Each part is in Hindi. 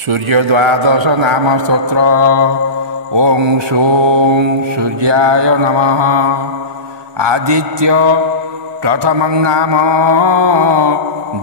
सूर्यद्वादश नाम स्तोत्र ॐ शूं सूर्याय नमः आदित्य प्रथमं नाम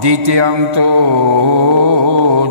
द्वितीयं तु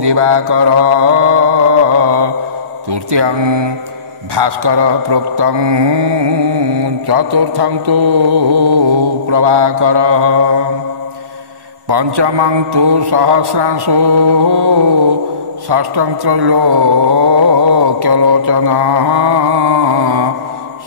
दिवाकर तृतीयं भास्कर प्रोक्तं चतुर्थं तु प्रभाकर पञ्चमं तु सहस्रांशु षष्ठं त्रैलोक्यलोचन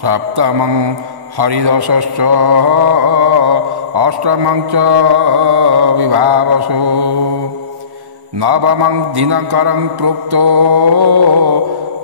सप्तमं हरिदशश्च अष्टमं च विभावसु। नवमं दिनकरं प्रोक्तो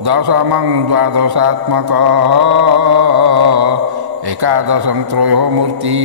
दशमं द्वादशात्मक एकादशं त्रयोमूर्ति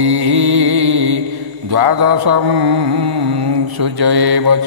সূর্য এবচ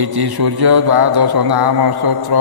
ইতি সূর্য দ্বাদশ নাম স্তোত্র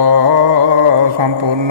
সম্পূর্ণ।